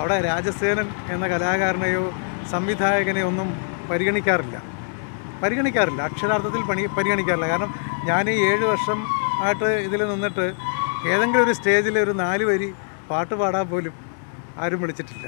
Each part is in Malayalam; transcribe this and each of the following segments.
അവിടെ രാജസേനൻ എന്ന കലാകാരനെയോ സംവിധായകനെയോ ഒന്നും പരിഗണിക്കാറില്ല. പരിഗണിക്കാറില്ല. അക്ഷരാർത്ഥത്തിൽ പണി പരിഗണിക്കാറില്ല. കാരണം ഞാൻ ഈ ഏഴ് വർഷം ആയിട്ട് ഇതിൽ നിന്നിട്ട് ഏതെങ്കിലും ഒരു സ്റ്റേജിൽ ഒരു നാല് വരി പാട്ട് പാടാൻ പോലും ആരും വിളിച്ചിട്ടില്ല.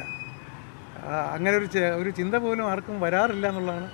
അങ്ങനെ ഒരു ഒരു ചിന്ത പോലും ആർക്കും വരാറില്ല എന്നുള്ളതാണ്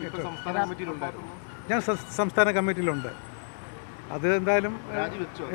ഞാൻ സംസ്ഥാന കമ്മിറ്റിയിലുണ്ട്. അത് എന്തായാലും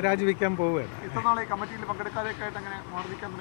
രാജിവെക്കാൻ പോവുകയാണ്.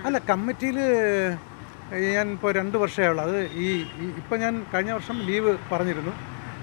അല്ല കമ്മിറ്റിയിൽ ഞാൻ ഇപ്പോൾ രണ്ട് വർഷമേ ഉള്ളു. അത് ഈ ഇപ്പം ഞാൻ കഴിഞ്ഞ വർഷം ലീവ് പറഞ്ഞിരുന്നു.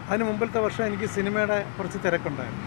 അതിന് മുമ്പിലത്തെ വർഷം എനിക്ക് സിനിമയുടെ കുറച്ച് തിരക്കുണ്ടായിരുന്നു.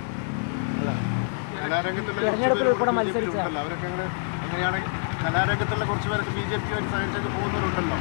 കലാരംഗത്തുള്ള കുറച്ച്. അവരൊക്കെ അങ്ങനെ കലാരംഗത്തുള്ള കുറച്ച് പേരൊക്കെ ബി ജെ പി ആയിട്ട് സഹകരിച്ചൊക്കെ പോകുന്നവരുണ്ടല്ലോ.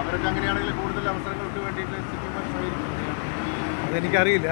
അവരൊക്കെ അങ്ങനെയാണെങ്കിൽ കൂടുതൽ അവസരങ്ങൾക്ക് വേണ്ടിയിട്ട് അതെനിക്കറിയില്ല.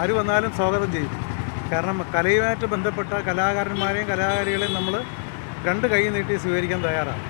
ആര് വന്നാലും സ്വാഗതം ചെയ്യും. കാരണം കലയുമായിട്ട് ബന്ധപ്പെട്ട കലാകാരന്മാരെയും കലാകാരികളെയും നമ്മൾ രണ്ട് കൈ നീട്ടി സ്വീകരിക്കാൻ തയ്യാറാണ്.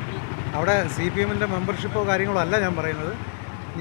അവിടെ സി പി എമ്മിന്റെ മെമ്പർഷിപ്പോ കാര്യങ്ങളോ അല്ല ഞാൻ പറയുന്നത്.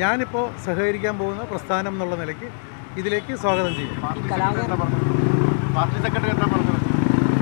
ഞാനിപ്പോൾ സഹകരിക്കാൻ പോകുന്ന പ്രസ്ഥാനം എന്നുള്ള നിലയ്ക്ക് ഇതിലേക്ക് സ്വാഗതം ചെയ്യും പാർട്ടി സെക്രട്ടറി എന്താ പറഞ്ഞത്?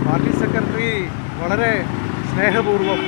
പാർട്ടി സെക്രട്ടറി വളരെ സ്നേഹപൂർവം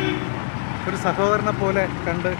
ഒരു സഹോദരനെ പോലെ കണ്ട്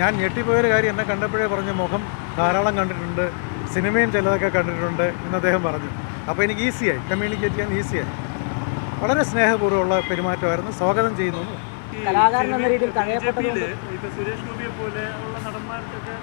ഞാൻ ഞെട്ടിപ്പോയൊരു കാര്യം എന്നെ കണ്ടപ്പോഴേ പറഞ്ഞ മുഖം ധാരാളം കണ്ടിട്ടുണ്ട് സിനിമയും ചിലതൊക്കെ കണ്ടിട്ടുണ്ട് എന്ന് അദ്ദേഹം പറഞ്ഞു. അപ്പോൾ എനിക്ക് ഈസിയായി കമ്മ്യൂണിക്കേറ്റ് ചെയ്യാൻ ഈസിയായി വളരെ സ്നേഹപൂർവമുള്ള പെരുമാറ്റമായിരുന്നു. സ്വാഗതം ചെയ്യുന്നു. കലാകാരൻ എന്ന രീതിയിൽ തഴയപ്പെട്ടതുകൊണ്ട് ഇപ്പൊ സുരേഷ് ഗോപിയെ പോലെ ഉള്ള നടന്മാർക്കൊക്കെ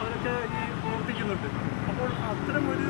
അവരൊക്കെ ഈ പ്രവർത്തിക്കുന്നുണ്ട്. അപ്പോൾ അത്തരം ഒരു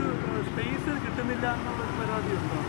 സ്പേസ് കിട്ടുന്നില്ല എന്നുള്ളൊരു പരാതി ഉണ്ടോ?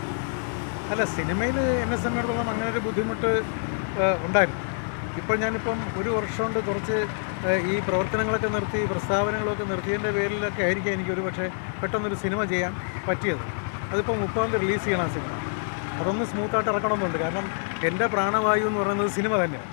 അല്ല സിനിമയിൽ എന്നെ സംബന്ധിച്ചിടത്തോളം അങ്ങനെ ഒരു ബുദ്ധിമുട്ട് ഉണ്ടായിരുന്നു. ഇപ്പോൾ ഞാനിപ്പം ഒരു വർഷം കൊണ്ട് കുറച്ച് ഈ പ്രവർത്തനങ്ങളൊക്കെ നിർത്തി പ്രസ്താവനകളൊക്കെ നിർത്തിയതിന്റെ പേരിലൊക്കെ ആയിരിക്കും എനിക്കൊരു പക്ഷേ പെട്ടെന്നൊരു സിനിമ ചെയ്യാൻ പറ്റിയത്. അതിപ്പോൾ മുപ്പതാം തീയതി റിലീസ് ചെയ്യണം ആ സിനിമ. അതൊന്ന് സ്മൂത്തായിട്ട് ഇറക്കണമെന്നുണ്ട്. കാരണം എന്റെ പ്രാണവായു എന്ന് പറയുന്നത് സിനിമ തന്നെയാണ്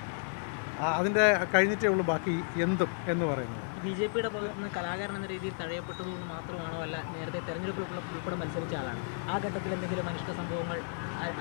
അതിന്റെ കഴിഞ്ഞിട്ടേ ഉള്ളൂ ബാക്കി എന്തും എന്ന് പറയുന്നത്. ബി ജെ പിയുടെ കലാകാരൻ എന്ന രീതിയിൽ തഴയപ്പെട്ടതുകൊണ്ട് മാത്രമാണോ അല്ല നേരത്തെ തെരഞ്ഞെടുപ്പിൽ ഉൾപ്പെടെ- ഉൾപ്പെടെ മത്സരിച്ച ആളാണ്. ആ ഘട്ടത്തിൽ എന്തെങ്കിലും അനിഷ്ട സംഭവങ്ങൾ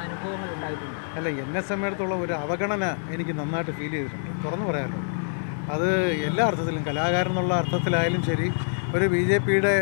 അനുഭവങ്ങൾ ഉണ്ടായിട്ടുണ്ട്? അല്ല എന്നെ സംബന്ധിച്ചിടത്തോളം ഒരു അവഗണന എനിക്ക് നന്നായിട്ട് ഫീൽ ചെയ്തിട്ടുണ്ട്. തുറന്നു പറയാമല്ലോ അത് എല്ലാ അർത്ഥത്തിലും കലാകാരൻ എന്നുള്ള അർത്ഥത്തിലായാലും ശരി ഒരു ബി ജെ പിയുടെ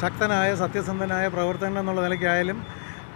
ശക്തനായ സത്യസന്ധനായ പ്രവർത്തകൻ എന്നുള്ള നിലയ്ക്കായാലും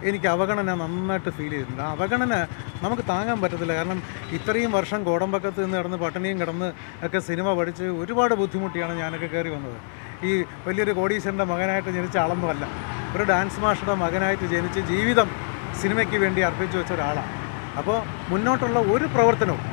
എനിക്ക് അവഗണന നന്നായിട്ട് ഫീൽ ചെയ്തിട്ടുണ്ട്. ആ അവഗണന നമുക്ക് താങ്ങാൻ പറ്റത്തില്ല. കാരണം ഇത്രയും വർഷം കോടമ്പക്കത്ത് നിന്ന് കിടന്ന് പട്ടിണിയും കിടന്ന് ഒക്കെ സിനിമ പഠിച്ച് ഒരുപാട് ബുദ്ധിമുട്ടിയാണ് ഞാനൊക്കെ കയറി വന്നത്. ഈ വലിയൊരു കോടീശ്വരന്റെ മകനായിട്ട് ജനിച്ച ആളൊന്നുമല്ല. ഒരു ഡാൻസ് മാസ്റ്ററുടെ മകനായിട്ട് ജനിച്ച് ജീവിതം സിനിമയ്ക്ക് വേണ്ടി അർപ്പിച്ചു വെച്ച ഒരാളാണ്. അപ്പോൾ മുന്നോട്ടുള്ള ഒരു പ്രവർത്തനവും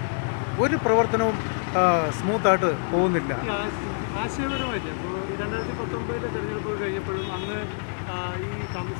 ഒരു പ്രവർത്തനവും സ്മൂത്തായിട്ട് പോകുന്നില്ല. ആശയപരമായിട്ട് ഇപ്പോൾ രണ്ടായിരത്തി പത്തൊമ്പതിലെ തെരഞ്ഞെടുപ്പ് കഴിഞ്ഞപ്പോഴും അന്ന് ഈ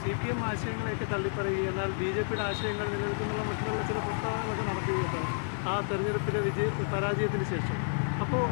സി പി എം ആശയങ്ങളെയൊക്കെ തള്ളിപ്പറയുകയും എന്നാൽ ബി ജെ പിയുടെ ആശയങ്ങൾ നിലനിൽക്കുന്നുള്ള മറ്റുള്ള ചില പ്രസ്താവനകളൊക്കെ നടത്തുകയൊക്കെ ആ തെരഞ്ഞെടുപ്പിലെ വിജയ പരാജയത്തിന് ശേഷം. അപ്പോൾ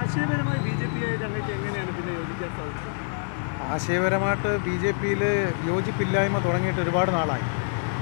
ആശയപരമായി ബി ജെ എങ്ങനെയാണ് പിന്നെ യോജിക്കാൻ സാധിച്ചത്? ആശയപരമായിട്ട് ബി ജെ പിയിൽ യോജിപ്പില്ലായ്മ തുടങ്ങിയിട്ട് ഒരുപാട് നാളായി.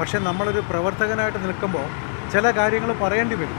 പക്ഷെ നമ്മളൊരു പ്രവർത്തകനായിട്ട് നിൽക്കുമ്പോൾ ചില കാര്യങ്ങൾ പറയേണ്ടി വരും.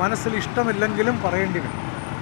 മനസ്സിൽ ഇഷ്ടമില്ലെങ്കിലും പറയേണ്ടി വരും.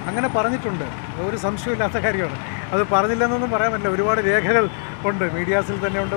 അങ്ങനെ പറഞ്ഞിട്ടുണ്ട്. ഒരു സംശയമില്ലാത്ത കാര്യമാണ്. അത് പറഞ്ഞില്ലെന്നൊന്നും പറയാൻ പറ്റില്ല. ഒരുപാട് രേഖകൾ ഉണ്ട്. മീഡിയാസിൽ തന്നെ ഉണ്ട്.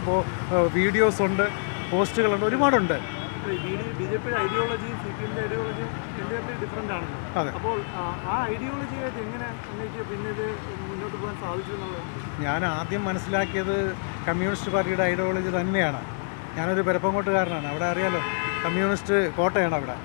വീഡിയോസ് ഉണ്ട്. പോസ്റ്റുകളുണ്ട്. ഒരുപാടുണ്ട്. ബി ജെ പിയുടെ ഐഡിയോളജിയും സി പി എമ്മിന്റെ ഐഡിയോളജിയും എന്റെ ഡിഫറെന്റ് ആണല്ലോ അപ്പോൾ ആ, ആ ഐഡിയോളജിയായിട്ട് എങ്ങനെ അങ്ങേക്ക് പിന്നെ ഇത് മുന്നോട്ട് പോകാൻ സാധിച്ചു എന്നുള്ളത്? ഞാൻ ആദ്യം മനസ്സിലാക്കിയത് കമ്മ്യൂണിസ്റ്റ് പാർട്ടിയുടെ ഐഡിയോളജി തന്നെയാണ്. ഞാനൊരു പെരപ്പങ്കോട്ടുകാരനാണ് അവിടെ അറിയാലോ കമ്മ്യൂണിസ്റ്റ് കോട്ടയാണ് അവിടെ.